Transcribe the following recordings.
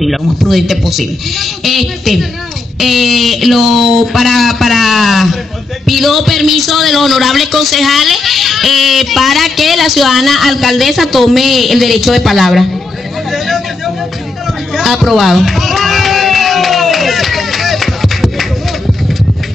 lo más prudente posible. Este, eh, lo para para pido permiso de los honorables concejales eh, para que la ciudadana alcaldesa tome el derecho de palabra. Aprobado.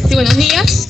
Sí, buenos días.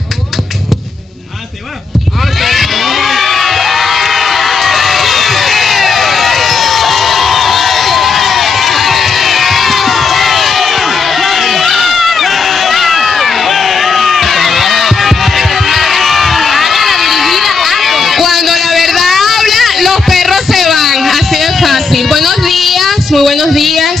Buenos días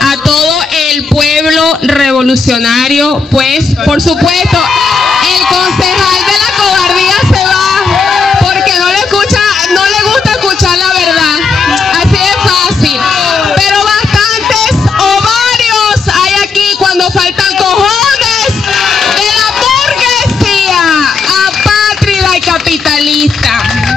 a todo el pueblo revolucionario. Pues, por supuesto,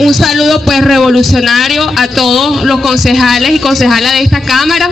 un saludo pues revolucionario a todos los concejales y concejalas de esta Cámara,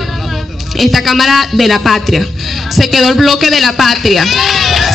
esta Cámara de la Patria. Se quedó el bloque de la patria.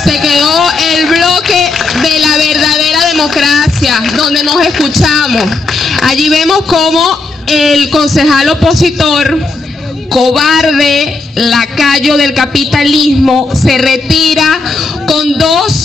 Se quedó el bloque de la verdadera democracia, donde nos escuchamos. Allí vemos cómo el concejal opositor cobarde, lacayo del capitalismo, se retira con dos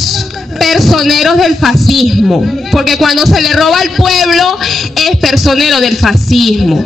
personeros del fascismo, porque cuando se le roba al pueblo es personero del fascismo.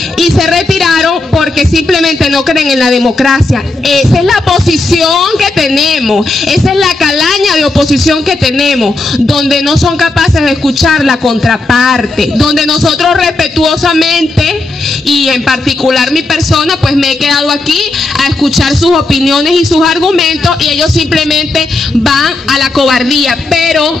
Y se retiraron porque simplemente no creen en la democracia. Esa es la posición que tenemos, esa es la calaña de oposición que tenemos, donde no son capaces de escuchar la contraparte, donde nosotros respetuosamente y en particular mi persona, pues me he quedado aquí a escuchar sus opiniones y sus argumentos y ellos simplemente van a cobardía, pero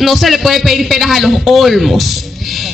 no se le puede pedir peras a los olmos.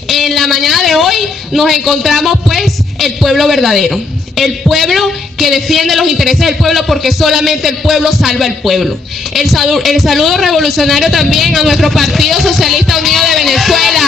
En la mañana de hoy nos encontramos pues el pueblo verdadero, el pueblo que defiende los intereses del pueblo porque solamente el pueblo salva al pueblo. El saludo, el saludo revolucionario también a nuestro Partido Socialista Unido de Venezuela,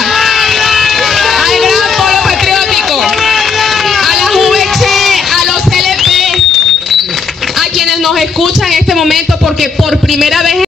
al gran polo patriótico, a la VC, a los LP, a quienes nos escuchan en este momento porque por primera vez